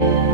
you.